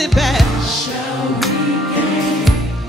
it back.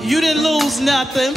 You didn't lose nothing.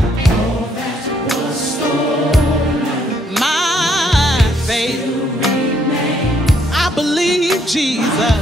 My faith. I believe Jesus.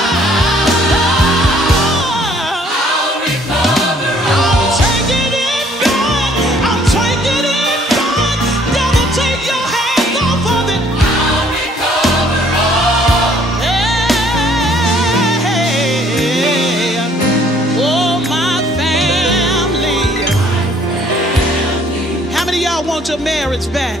Want your marriage back?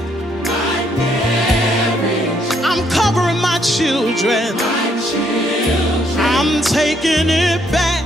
I'm covering my children. I'm taking it back.